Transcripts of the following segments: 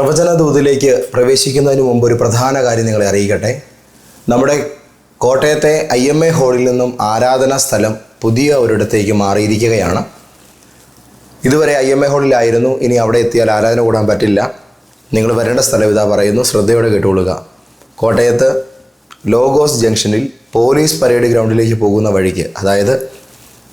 പ്രവചന ദൂതിലേക്ക് പ്രവേശിക്കുന്നതിന് മുമ്പ് ഒരു പ്രധാന കാര്യം നിങ്ങളെ അറിയിക്കട്ടെ. നമ്മുടെ കോട്ടയത്തെ ഐ എം എ ഹാളിൽ നിന്നും ആരാധനാ സ്ഥലം പുതിയ ഒരിടത്തേക്ക് മാറിയിരിക്കുകയാണ്. ഇതുവരെ ഐ എം എ ഹാളിലായിരുന്നു. ഇനി അവിടെ എത്തിയാൽ ആരാധന കൂടാൻ പറ്റില്ല. നിങ്ങൾ വരേണ്ട സ്ഥലം ഇതാ പറയുന്നു. ശ്രദ്ധയോടെ കേട്ടുകൊള്ളുക. കോട്ടയത്ത് ലോഗോസ് ജംഗ്ഷനിൽ പോലീസ് പരേഡ് ഗ്രൗണ്ടിലേക്ക് പോകുന്ന വഴിക്ക് അതായത്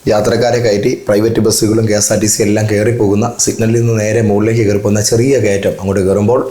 യാത്രക്കാരെ കയറ്റി പ്രൈവറ്റ് ബസ്സുകളും K S R T C എല്ലാം കയറി പോകുന്ന സിഗ്നലിൽ നിന്ന് നേരെ മുകളിലേക്ക് കയറി പോകുന്ന ചെറിയ കയറ്റം അങ്ങോട്ട് കയറുമ്പോൾ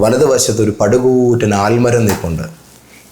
വലതുവശത്ത് ഒരു പടുകൂറ്റൻ ആൽമരം നിൽപ്പുണ്ട്.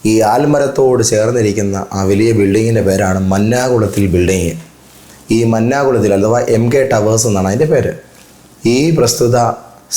ഈ ആൽമരത്തോട് ചേർന്നിരിക്കുന്ന ആ വലിയ ബിൽഡിങ്ങിന്റെ പേരാണ് മന്നാകുളത്തിൽ ബിൽഡിങ്. ഈ മന്നാകുളത്തിൽ അഥവാ എം കെ ടവേഴ്സ് എന്നാണ് അതിന്റെ പേര്. ഈ പ്രസ്തുത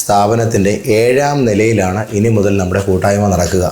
സ്ഥാപനത്തിന്റെ ഏഴാം നിലയിലാണ് ഇനി മുതൽ നമ്മുടെ കൂട്ടായ്മ നടക്കുക.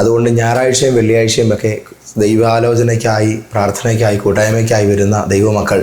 അതുകൊണ്ട് ഞായറാഴ്ചയും വെള്ളിയാഴ്ചയും ഒക്കെ ദൈവാലോചനയ്ക്കായി പ്രാർത്ഥനയ്ക്കായി കൂട്ടായ്മയ്ക്കായി വരുന്ന ദൈവമക്കൾ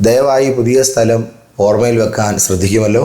ദയവായി പുതിയ സ്ഥലം ഓർമ്മയിൽ വെക്കാൻ ശ്രദ്ധിക്കുമല്ലോ.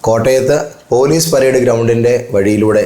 കോട്ടയത്ത് പോലീസ് പരേഡ് ഗ്രൗണ്ടിന്റെ വഴിയിലൂടെ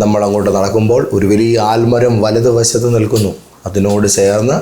നമ്മൾ അങ്ങോട്ട് നടക്കുമ്പോൾ ഒരു വലിയ ആൽമരം വലതുവശത്ത് നിൽക്കുന്നു. അതിനോട് ചേർന്ന്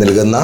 നിൽക്കുന്ന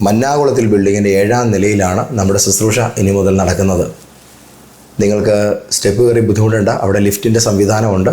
മന്നാകുളത്തിൽ ബിൽഡിങ്ങിന്റെ ഏഴാം നിലയിലാണ് നമ്മുടെ ശുശ്രൂഷ ഇനി മുതൽ നടക്കുന്നത്. നിങ്ങൾക്ക് സ്റ്റെപ്പ് കയറി ബുദ്ധിമുട്ടുണ്ട് അവിടെ ലിഫ്റ്റിന്റെ സംവിധാനമുണ്ട്.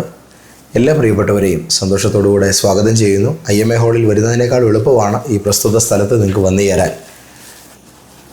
എല്ലാ പ്രിയപ്പെട്ടവരെയും സന്തോഷത്തോടുകൂടെ സ്വാഗതം ചെയ്യുന്നു. ഐ എം എ ഹാളിൽ വരുന്നതിനേക്കാൾ എളുപ്പമാണ് ഈ പ്രസ്തുത സ്ഥലത്ത് നിങ്ങൾക്ക് വന്നു ചേരാൻ.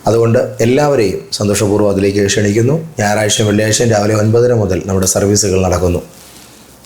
അതുകൊണ്ട് എല്ലാവരെയും സന്തോഷപൂർവം അതിലേക്ക് ക്ഷണിക്കുന്നു. ഞായറാഴ്ചയും വെള്ളിയാഴ്ചയും രാവിലെ ഒൻപതര മുതൽ നമ്മുടെ സർവീസുകൾ നടക്കുന്നു.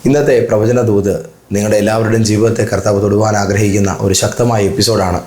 ഇന്നത്തെ പ്രവചന ദൂത് നിങ്ങളുടെ എല്ലാവരുടെയും ജീവിതത്തെ കർത്താവ് തൊടുവാൻ ആഗ്രഹിക്കുന്ന ഒരു ശക്തമായ എപ്പിസോഡാണ്.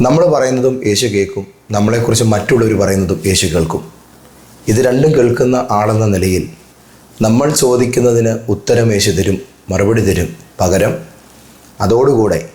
നമ്മൾ പറയുന്നതും യേശു കേൾക്കും നമ്മളെക്കുറിച്ച് മറ്റുള്ളവർ പറയുന്നതും യേശു കേൾക്കും. ഇത് രണ്ടും കേൾക്കുന്ന ആളെന്ന നിലയിൽ നമ്മൾ ചോദിക്കുന്നതിന് ഉത്തരം യേശു തരും മറുപടി തരും. പകരം അതോടുകൂടെ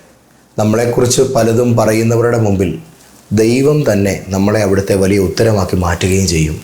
നമ്മളെക്കുറിച്ച് പലതും പറയുന്നവരുടെ മുമ്പിൽ ദൈവം തന്നെ നമ്മളെ അവിടുത്തെ വലിയ ഉത്തരമാക്കി മാറ്റുകയും ചെയ്യും.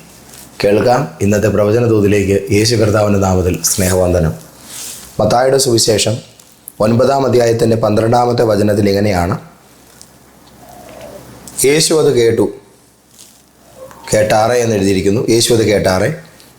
കേൾക്കാം ഇന്നത്തെ പ്രവചന തോതിലേക്ക് യേശു കർത്താവിന്റെ നാമത്തിൽ സ്നേഹവന്ദനം. മത്തായുടെ സുവിശേഷം ഒൻപതാം അധ്യായത്തിന്റെ പന്ത്രണ്ടാമത്തെ വചനത്തിൽ ഇങ്ങനെയാണ്. യേശു അത് കേട്ടു. കേട്ടാറേ എന്ന് എഴുതിയിരിക്കുന്നു. യേശു അത് കേട്ടാറേ.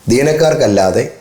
ദീനക്കാർക്കല്ലാതെ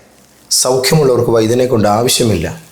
സൗഖ്യമുള്ളവർക്ക് വൈദ്യനെ കൊണ്ട് ആവശ്യമില്ല.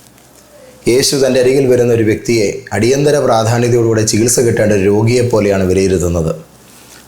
യേശു തന്റെ അരികിൽ വരുന്ന ഒരു വ്യക്തിയെ അടിയന്തര പ്രാധാന്യതയോടുകൂടെ ചികിത്സ കിട്ടേണ്ട ഒരു രോഗിയെ പോലെയാണ് വിലയിരുത്തുന്നത്.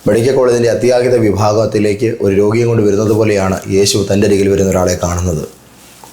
മെഡിക്കൽ കോളേജിന്റെ അത്യാഹിത വിഭാഗത്തിലേക്ക് ഒരു രോഗിയെ കൊണ്ട് വരുന്നത് പോലെയാണ് യേശു തന്റെ അരികിൽ വരുന്ന ഒരാളെ കാണുന്നത്.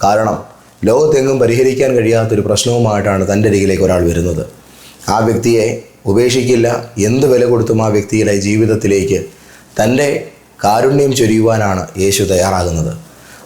കാരണം ലോകത്തെങ്ങും പരിഹരിക്കാൻ കഴിയാത്തൊരു പ്രശ്നവുമായിട്ടാണ് തന്റെ അരികിലേക്ക് ഒരാൾ വരുന്നത്. ആ വ്യക്തിയെ ഉപേക്ഷിക്കില്ല എന്ത് വില കൊടുത്തും ആ വ്യക്തിയുടെ ജീവിതത്തിലേക്ക് തന്റെ കാരുണ്യം ചൊരിയുവാനാണ് യേശു തയ്യാറാകുന്നത്.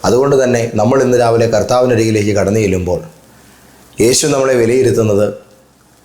അതുകൊണ്ട് തന്നെ നമ്മൾ ഇന്ന് രാവിലെ കർത്താവിനരികിലേക്ക് കടന്നു ചെല്ലുമ്പോൾ യേശു നമ്മളെ വിലയിരുത്തുന്നത്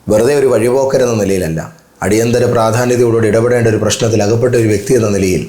വെറുതെ ഒരു വഴിപോക്കരെന്ന നിലയിലല്ല. അടിയന്തര പ്രാധാന്യതയോടുകൂടി ഇടപെടേണ്ട ഒരു പ്രശ്നത്തിൽ അകപ്പെട്ട ഒരു വ്യക്തി എന്ന നിലയിൽ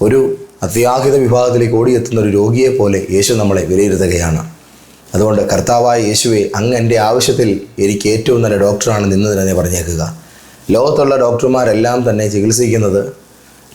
ഒരു അത്യാഹിത വിഭാഗത്തിലേക്ക് ഓടിയെത്തുന്ന ഒരു രോഗിയെ പോലെ യേശു നമ്മളെ വിലയിരുത്തുകയാണ്. അതുകൊണ്ട് കർത്താവായ യേശുവെ അങ്ങ് എന്റെ ആവശ്യത്തിൽ എനിക്ക് ഏറ്റവും നല്ല ഡോക്ടറാണ് നിന്ന് തന്നെ പറഞ്ഞേക്കുക. ലോകത്തുള്ള ഡോക്ടർമാരെല്ലാം തന്നെ ചികിത്സിക്കുന്നത്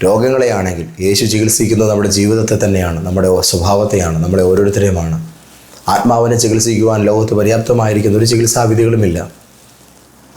രോഗങ്ങളെയാണെങ്കിൽ യേശു ചികിത്സിക്കുന്നത് നമ്മുടെ ജീവിതത്തെ തന്നെയാണ് നമ്മുടെ സ്വഭാവത്തെയാണ് നമ്മുടെ ഓരോരുത്തരെയുമാണ്. ആത്മാവിനെ ചികിത്സിക്കുവാൻ ലോകത്ത് പര്യാപ്തമായിരിക്കുന്ന ഒരു ചികിത്സാവിധികളുമില്ല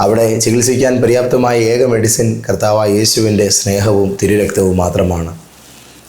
അവിടെ ചികിത്സിക്കാൻ പര്യാപ്തമായ ഏക മെഡിസിൻ കർത്താവായ യേശുവിന്റെ സ്നേഹവും തിരുരക്തവും മാത്രമാണ്.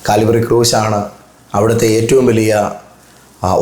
കാലിബറി ക്രൂശാണ് അവിടുത്തെ ഏറ്റവും വലിയ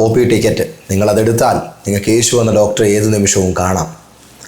ഒ പി ടിക്കറ്റ് നിങ്ങളതെടുത്താൽ നിങ്ങൾക്ക് യേശു എന്ന ഡോക്ടറെ ഏത് നിമിഷവും കാണാം.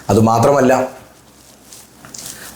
അതുമാത്രമല്ല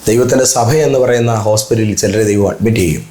ദൈവത്തിന്റെ സഭ എന്ന് പറയുന്ന ഹോസ്പിറ്റലിൽ ചിലരെ ദൈവം അഡ്മിറ്റ് ചെയ്യും.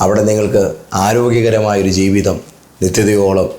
അവിടെ നിങ്ങൾക്ക് ആരോഗ്യകരമായൊരു ജീവിതം നിത്യതയോളം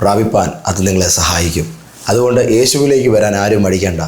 പ്രാപിപ്പാൻ അത് നിങ്ങളെ സഹായിക്കും. അതുകൊണ്ട് യേശുവിലേക്ക് വരാൻ ആരും മടിക്കേണ്ട.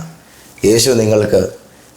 യേശു നിങ്ങൾക്ക്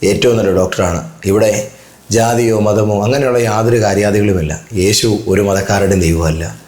ഏറ്റവും നല്ല ഡോക്ടറാണ്. ഇവിടെ ജാതിയോ മതമോ അങ്ങനെയുള്ള യാതൊരു കാര്യാദികളുമില്ല. യേശു ഒരു മതക്കാരുടെയും ദൈവമല്ല.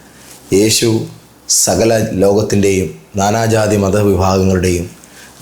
യേശു സകല ലോകത്തിന്റെയും നാനാജാതി മതവിഭാഗങ്ങളുടെയും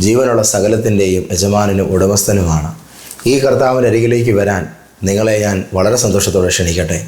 ജീവനുള്ള സകലത്തിന്റെയും യജമാനനും ഉടമസ്ഥനുമാണ്. ഈ കർത്താവിന്റെ അരികിലേക്ക് വരാൻ നിങ്ങളെ ഞാൻ വളരെ സന്തോഷത്തോടെ ക്ഷണിക്കട്ടെ.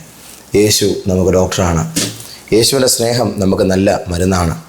യേശു നമുക്ക് ഡോക്ടറാണ്. യേശുവിന്റെ സ്നേഹം നമുക്ക് നല്ല മരുന്നാണ്.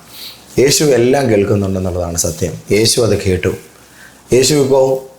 യേശു എല്ലാം കേൾക്കുന്നുണ്ടെന്നുള്ളതാണ് സത്യം. യേശു അത് കേട്ടു. യേശു ഇപ്പോൾ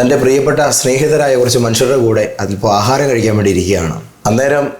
തന്റെ പ്രിയപ്പെട്ട സ്നേഹിതരായ കുറച്ച് മനുഷ്യരുടെ കൂടെ അതിപ്പോൾ ആഹാരം കഴിക്കാൻ വേണ്ടി ഇരിക്കുകയാണ്. അന്നേരം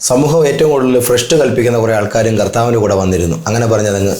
സമൂഹം ഏറ്റവും കൂടുതൽ ഫ്രഷ് കൽപ്പിക്കുന്ന കുറേ ആൾക്കാരും കർത്താവിന്റെ കൂടെ വന്നിരുന്നു. അങ്ങനെ പറഞ്ഞതങ്ങ്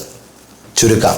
ചുരുക്കാം.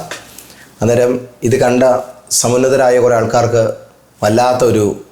അന്നേരം ഇത് കണ്ട സമുന്നതരായ കുറേ ആൾക്കാർക്ക് വല്ലാത്തൊരു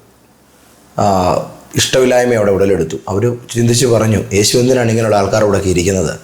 ഇഷ്ടമില്ലായ്മ അവിടെ ഉടലെടുത്തു. അവർ ചിന്തിച്ച് പറഞ്ഞു യേശു എന്തിനാണ് ഇങ്ങനെയുള്ള ആൾക്കാർ ഇവിടെ ഇരിക്കുന്നത്?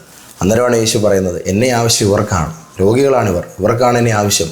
അന്നേരമാണ് യേശു പറയുന്നത് എന്നെ ആവശ്യം ഇവർക്കാണ്. രോഗികളാണ് ഇവർ. ഇവർക്കാണ് എന്നെ ആവശ്യം.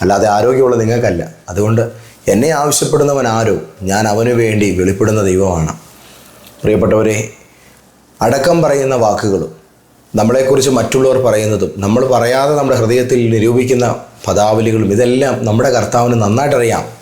അല്ലാതെ ആരോഗ്യമുള്ള നിങ്ങൾക്കല്ല. അതുകൊണ്ട് എന്നെ ആവശ്യപ്പെടുന്നവൻ ആരോ? ഞാൻ അവന് വേണ്ടി വെളിപ്പെടുന്ന ദൈവമാണ്. പ്രിയപ്പെട്ടവരെ അടക്കം പറയുന്ന വാക്കുകളും നമ്മളെക്കുറിച്ച് മറ്റുള്ളവർ പറയുന്നതും നമ്മൾ പറയാതെ നമ്മുടെ ഹൃദയത്തിൽ നിരൂപിക്കുന്ന പദാവലികളും ഇതെല്ലാം നമ്മുടെ കർത്താവിന് നന്നായിട്ടറിയാം.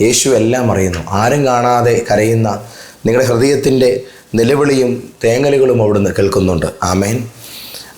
യേശു എല്ലാം അറിയുന്നു. ആരും കാണാതെ കരയുന്ന നിങ്ങളുടെ ഹൃദയത്തിന്റെ നിലവിളിയും തേങ്ങലുകളും അവിടുന്ന് കേൾക്കുന്നുണ്ട്. ആമേൻ.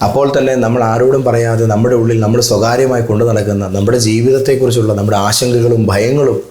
അപ്പോൾ തന്നെ നമ്മൾ ആരോടും പറയാതെ നമ്മുടെ ഉള്ളിൽ നമ്മൾ സ്വകാര്യമായി കൊണ്ടു നടക്കുന്ന നമ്മുടെ ജീവിതത്തെക്കുറിച്ചുള്ള നമ്മുടെ ആശങ്കകളും ഭയങ്ങളും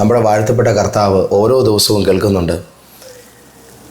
നമ്മുടെ വാഴ്ത്തപ്പെട്ട കർത്താവ് ഓരോ ദിവസവും കേൾക്കുന്നുണ്ട്.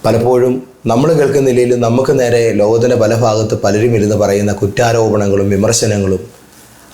പലപ്പോഴും നമ്മൾ കേൾക്കുന്നില്ലെങ്കിലും നമുക്ക് നേരെ ലോകത്തിന്റെ പല ഭാഗത്ത് പലരും ഇരുന്ന് പറയുന്ന കുറ്റാരോപണങ്ങളും വിമർശനങ്ങളും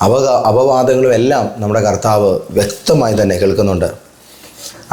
അവ അപവാദങ്ങളും എല്ലാം നമ്മുടെ കർത്താവ് വ്യക്തമായി തന്നെ കേൾക്കുന്നുണ്ട്.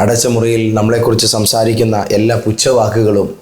അടച്ച മുറിയിൽ നമ്മളെക്കുറിച്ച് സംസാരിക്കുന്ന എല്ലാ പുച്ഛവാക്കുകളും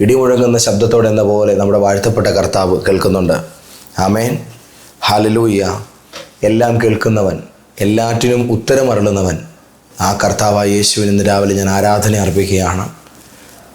ഇടിമുഴങ്ങുന്ന ശബ്ദത്തോടെ എന്ന പോലെ നമ്മുടെ വാഴ്ത്തപ്പെട്ട കർത്താവ് കേൾക്കുന്നുണ്ട്. ആമേൻ. ഹാലലൂയ്യ എല്ലാം കേൾക്കുന്നവൻ എല്ലാറ്റിനും ഉത്തരമരുളുന്നവൻ ആ കർത്താവായ യേശുവിന് ഇന്ന് രാവിലെ ഞാൻ ആരാധന അർപ്പിക്കുകയാണ്.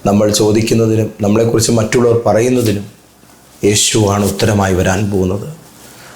നമ്മൾ ചോദിക്കുന്നതിനും നമ്മളെക്കുറിച്ച് മറ്റുള്ളവർ പറയുന്നതിനും യേശുവാണ് ഉത്തരമായി വരാൻ പോകുന്നത്.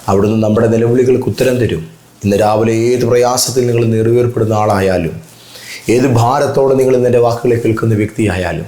അവിടുന്ന് നമ്മുടെ നിലവിളികൾക്ക് ഉത്തരം തരും. ഇന്ന് രാവിലെ ഏത് പ്രയാസത്തിൽ നിങ്ങൾ നിറവേർപ്പെടുന്ന ആളായാലും ഏത് ഭാരത്തോടെ നിങ്ങൾ നിന്റെ വാക്കുകളെ കേൾക്കുന്ന വ്യക്തിയായാലും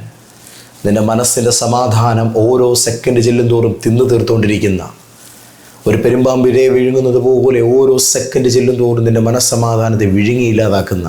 നിന്റെ മനസ്സിന്റെ സമാധാനം ഓരോ സെക്കൻഡ് ചെല്ലും തോറും തിന്നു തീർത്തുകൊണ്ടിരിക്കുന്ന ഒരു പെരുമ്പാമ്പിരെ വിഴുങ്ങുന്നത് പോലെ ഓരോ സെക്കൻഡ് ചെല്ലും തോറും നിന്റെ മനസ്സമാധാനത്തെ വിഴുങ്ങിയില്ലാതാക്കുന്ന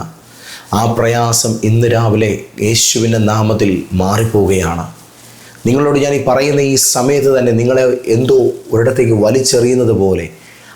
ആ പ്രയാസം ഇന്ന് രാവിലെ യേശുവിന്റെ നാമത്തിൽ മാറിപ്പോവുകയാണ്. നിങ്ങളോട് ഞാൻ ഈ പറയുന്ന ഈ സമയത്ത് തന്നെ നിങ്ങളെ എന്തോ ഒരിടത്തേക്ക് വലിച്ചെറിയുന്നത് പോലെ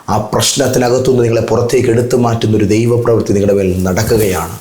ആ പ്രശ്നത്തിനകത്തുനിന്ന് നിങ്ങളെ പുറത്തേക്ക് എടുത്തു മാറ്റുന്ന ഒരു ദൈവപ്രവൃത്തി നിങ്ങളുടെ മേൽ നടക്കുകയാണ്.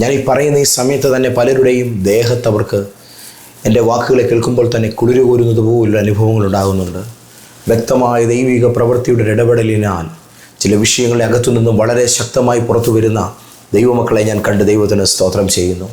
ഞാൻ ഈ പറയുന്ന ഈ സമയത്ത് തന്നെ പലരുടെയും ദേഹത്ത് അവർക്ക് എന്റെ വാക്കുകളെ കേൾക്കുമ്പോൾ തന്നെ കുളിരു കോരുന്നത് പോലുള്ള അനുഭവങ്ങൾ ഉണ്ടാകുന്നുണ്ട്. വ്യക്തമായ ദൈവിക പ്രവൃത്തിയുടെ ഇടപെടലിനാൽ ചില വിഷയങ്ങളെ അകത്തുനിന്നും വളരെ ശക്തമായി പുറത്തു വരുന്ന ദൈവമക്കളെ ഞാൻ കണ്ട് ദൈവത്തിന് സ്തോത്രം ചെയ്യുന്നു.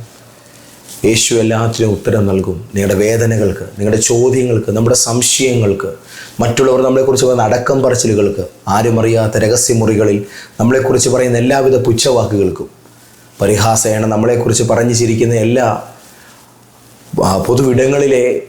യേശു എല്ലാത്തിനും ഉത്തരം നൽകും. നിങ്ങളുടെ വേദനകൾക്ക് നിങ്ങളുടെ ചോദ്യങ്ങൾക്ക് നമ്മുടെ സംശയങ്ങൾക്ക് മറ്റുള്ളവർ നമ്മളെക്കുറിച്ച് പറയുന്ന അടക്കം പറച്ചിലുകൾക്ക് ആരും അറിയാത്ത രഹസ്യമുറികളിൽ നമ്മളെക്കുറിച്ച് പറയുന്ന എല്ലാവിധ പുച്ഛവാക്കുകൾക്കും പരിഹാസേണ നമ്മളെക്കുറിച്ച് പറഞ്ഞു ചിരിക്കുന്ന എല്ലാ പൊതുവിടങ്ങളിലെ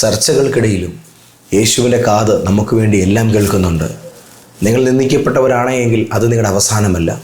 ചർച്ചകൾക്കിടയിലും യേശുവിന്റെ കാത് നമുക്ക് വേണ്ടി എല്ലാം കേൾക്കുന്നുണ്ട്. നിങ്ങൾ നിന്ദിക്കപ്പെട്ടവരാണെങ്കിൽ അത് നിങ്ങളുടെ അവസാനമല്ല.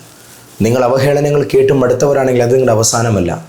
നിങ്ങൾ അവഹേളനങ്ങൾ കേട്ടും മടുത്തവരാണെങ്കിൽ അത് നിങ്ങളുടെ അവസാനമല്ല.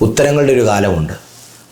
ഉത്തരങ്ങളുടെ ഒരു കാലമുണ്ട്.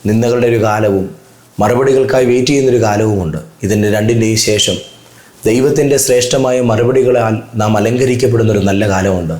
നിന്ദകളുടെ ഒരു കാലവും മറുപടികൾക്കായി വെയിറ്റ് ചെയ്യുന്നൊരു കാലവുമുണ്ട്. ഇതിന്റെ രണ്ടിന്റെയും ശേഷം ദൈവത്തിന്റെ ശ്രേഷ്ഠമായ മറുപടികളാൽ നാം അലങ്കരിക്കപ്പെടുന്നൊരു നല്ല കാലമുണ്ട്.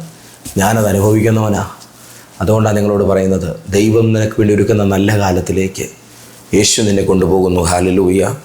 ഞാനത് അനുഭവിക്കുന്നവനാ. അതുകൊണ്ടാണ് നിങ്ങളോട് പറയുന്നത് ദൈവം നിനക്ക് വേണ്ടി ഒരുക്കുന്ന നല്ല കാലത്തിലേക്ക് യേശു നിന്നെ കൊണ്ടുപോകുന്നു. ഹാലലൂയ്യ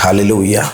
ഹാലലൂയ്യ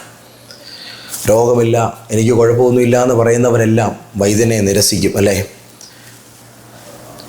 രോഗമില്ല എനിക്ക് കുഴപ്പമൊന്നുമില്ല എന്ന് പറയുന്നവരെല്ലാം വൈദ്യനെ നിരസിക്കും അല്ലേ?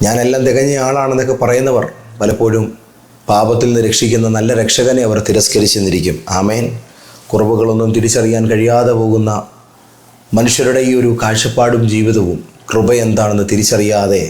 ഞാനെല്ലാം തികഞ്ഞ ആളാണെന്നൊക്കെ പറയുന്നവർ പലപ്പോഴും പാപത്തിൽ നിന്ന് രക്ഷിക്കുന്ന നല്ല രക്ഷകനെ അവർ തിരസ്കരിച്ചെന്നിരിക്കും. ആമേൻ. കുറവുകളൊന്നും തിരിച്ചറിയാൻ കഴിയാതെ പോകുന്ന മനുഷ്യരുടെ ഈ ഒരു കാഴ്ചപ്പാടും ജീവിതവും കൃപ എന്താണെന്ന് തിരിച്ചറിയാതെ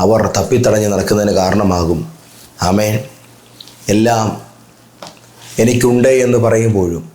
അവർ തപ്പിത്തടഞ്ഞ് നടക്കുന്നതിന് കാരണമാകും. ആമേൻ. എല്ലാം എനിക്കുണ്ട് എന്ന് പറയുമ്പോഴും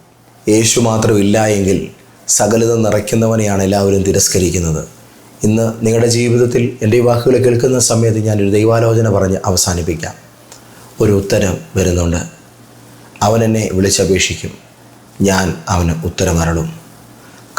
യേശു മാത്രമില്ല എങ്കിൽ സകലതും നിറയ്ക്കുന്നവനെയാണ് എല്ലാവരും തിരസ്കരിക്കുന്നത്. ഇന്ന് നിങ്ങളുടെ ജീവിതത്തിൽ എന്റെ ഈ വാക്കുകൾ കേൾക്കുന്ന സമയത്ത് ഞാനൊരു ദൈവാലോചന പറഞ്ഞ് അവസാനിപ്പിക്കാം. ഒരു ഉത്തരം വരുന്നുണ്ട്. അവൻ എന്നെ വിളിച്ചപേക്ഷിക്കും. ഞാൻ അവന് ഉത്തരമരളും.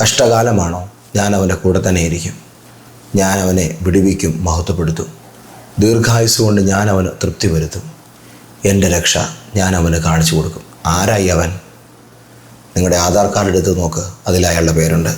കഷ്ടകാലമാണോ? ഞാൻ അവന്റെ കൂടെ തന്നെ ഇരിക്കും. ഞാൻ അവനെ വിടുവിക്കും മഹത്വപ്പെടുത്തും. ദീർഘായുസ് കൊണ്ട് ഞാൻ അവന് തൃപ്തി വരുത്തും. എന്റെ രക്ഷ ഞാൻ അവന് കാണിച്ചു കൊടുക്കും. ആരായി അവൻ? നിങ്ങളുടെ ആധാർ കാർഡ് എടുത്ത് നോക്ക്. അതിൽ അയാളുടെ പേരുണ്ട്.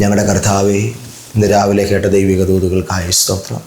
ഞങ്ങളുടെ കർത്താവെ ഇന്ന് രാവിലെ കേട്ട ദൈവിക ദൂതുകൾക്കായി സ്തോത്രം.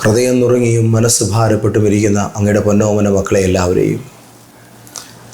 ഹൃദയം നുറങ്ങിയും മനസ്സ് ഭാരപ്പെട്ടും ഇരിക്കുന്ന അങ്ങയുടെ പൊന്നോമന മക്കളെ എല്ലാവരെയും.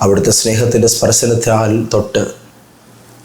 അവിടുത്തെ സ്നേഹത്തിന്റെ സ്പർശനത്താൽ തൊട്ട്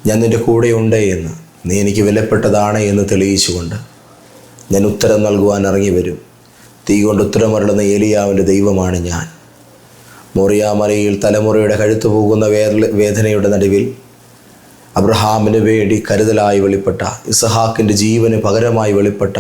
ഞാൻ നിന്റെ കൂടെയുണ്ട് എന്ന് നീ എനിക്ക് വിലപ്പെട്ടതാണ് എന്ന് തെളിയിച്ചുകൊണ്ട് ഞാൻ ഉത്തരം നൽകുവാൻ ഇറങ്ങി വരും. തീ കൊണ്ട് ഉത്തരമരുടുന്ന ഏലിയാവിന്റെ ദൈവമാണ് ഞാൻ. മോറിയാമലയിൽ തലമുറയുടെ കഴുത്തു പോകുന്ന വേദ വേദനയുടെ നടുവിൽ അബ്രഹാമിന് വേണ്ടി കരുതലായി വെളിപ്പെട്ട ഇസഹാക്കിന്റെ ജീവന് പകരമായി വെളിപ്പെട്ട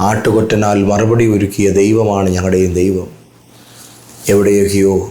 ആട്ടുകൊറ്റനാൽ മറുപടി ഒരുക്കിയ ദൈവമാണ് ഞങ്ങളുടെയും ദൈവം. എവിടെയൊക്കെയോ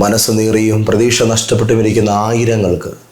മനസ്സ് നീറിയും പ്രതീക്ഷ നഷ്ടപ്പെട്ടുമിരിക്കുന്ന ആയിരങ്ങൾക്ക്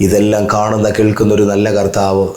ഇതെല്ലാം കാണുന്ന കേൾക്കുന്നൊരു നല്ല കർത്താവ്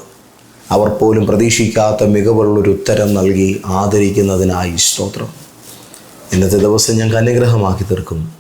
അവർ പോലും പ്രതീക്ഷിക്കാത്ത മികവുള്ളൊരു ഉത്തരം നൽകി ആദരിക്കുന്നതിനായി സ്തോത്രം. ഇന്നത്തെ ദിവസം ഞങ്ങൾക്ക് അനുഗ്രഹമാക്കി തീർക്കും.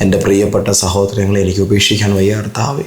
എന്റെ പ്രിയപ്പെട്ട സഹോദരങ്ങളെ എനിക്ക് ഉപേക്ഷിക്കാൻ വയ്യ കർത്താവേ.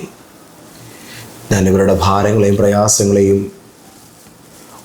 ഞാൻ ഇവരുടെ ഭാരങ്ങളെയും പ്രയാസങ്ങളെയും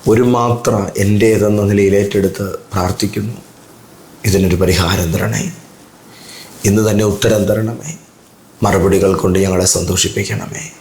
ഒരു മാത്ര എന്റേതെന്ന നിലയിൽ ഏറ്റെടുത്ത് പ്രാർത്ഥിക്കുന്നു. ഇതിനൊരു പരിഹാരം തരണേ ഇന്ന് തന്നെ ഉത്തരം തരണമേ. മറുപടികൾ കൊണ്ട് ഞങ്ങളെ സന്തോഷിപ്പിക്കണമേ.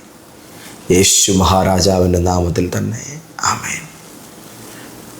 യേശു മഹാരാജാവിന്റെ നാമത്തിൽ തന്നെ ആമേൻ.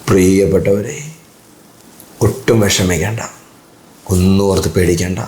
പ്രിയപ്പെട്ടവരെ ഒട്ടും വിഷമിക്കേണ്ട ഒന്നും ഓർത്ത് പേടിക്കേണ്ട.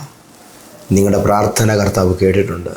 നിങ്ങളുടെ പ്രാർത്ഥന കർത്താവ് കേട്ടിട്ടുണ്ട്.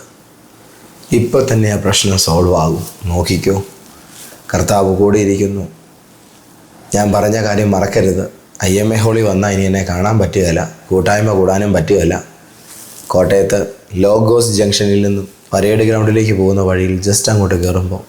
ഇപ്പോൾ തന്നെ ആ പ്രശ്നം സോൾവ് ആകും. നോക്കിക്കോ. കർത്താവ് കൂടെ ഇരിക്കുന്നു. ഞാൻ പറഞ്ഞ കാര്യം മറക്കരുത്. ഐ എം എ ഹോളി വന്നാൽ ഇനി എന്നെ കാണാൻ പറ്റുകയില്ല. കൂട്ടായ്മ കൂടാനും പറ്റുകയില്ല. കോട്ടയത്ത് ലോഗോസ് ജംഗ്ഷനിൽ നിന്നും പരേഡ് ഗ്രൗണ്ടിലേക്ക് പോകുന്ന വഴിയിൽ ജസ്റ്റ് അങ്ങോട്ട് കയറുമ്പോൾ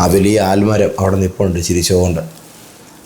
ആ വലിയ ആൽമരം അവിടെ നിൽപ്പുണ്ട് ചിരിച്ചുകൊണ്ട്.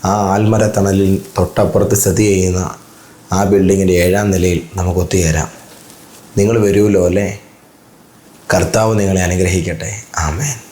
ആ ആൽമര തണലിൽ തൊട്ടപ്പുറത്ത് സ്ഥിതി ചെയ്യുന്ന ആ ബിൽഡിങ്ങിന്റെ ഏഴാം നിലയിൽ നമുക്ക് ഒത്തുചേരാം. നിങ്ങൾ വരുമല്ലോ അല്ലേ? കർത്താവ് നിങ്ങളെ അനുഗ്രഹിക്കട്ടെ. ആമേൻ.